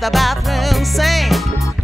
the bathroom sink,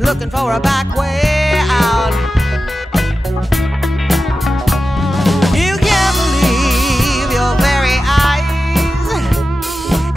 looking for a back way out. You can't believe your very eyes.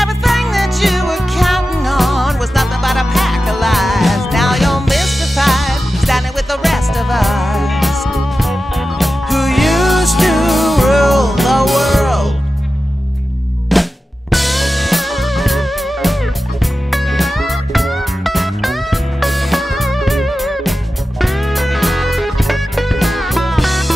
Everything that you were counting on was nothing but a pack of lies. Now you're mystified, standing with the rest of us.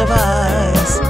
of us.